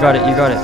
You got it, you got it.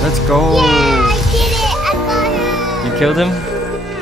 Let's go. Yeah, I did it. I got him. You killed him?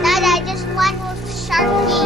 Dad, I just won with Sharky.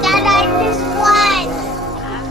Dad, I just won.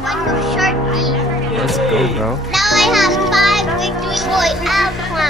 Won with Sharky. Let's go, bro. Now I have five victory boy alpha.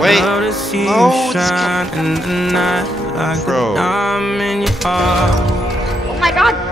Wait. Love to see No, you it's shine in the night like Bro. a diamond in your heart. Oh my god.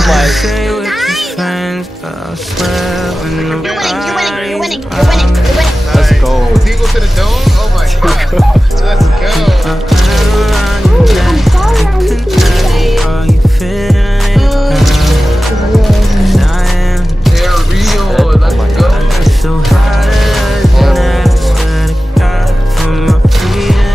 Oh my. Say with your friends, but I swear when You're winning, you're winning, you're winning, you're winning, you're winning. Let's go. Eagle to the dome? Oh my god. Let's go.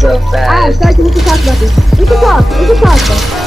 controller so Ah, fast. Sharky, we can talk about this. We can talk. We can talk.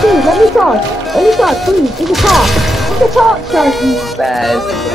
Please, let me talk. Let me talk, please. We can talk. We can talk, Sharky. fast.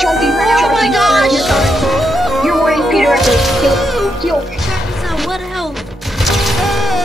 Sharky, Oh my gosh. You're wearing Peter at the kill. Kill. What the hell?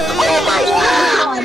Oh my god.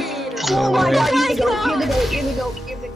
Oh my god. You're the goat. You're the goat. You're the goat. You're the goat.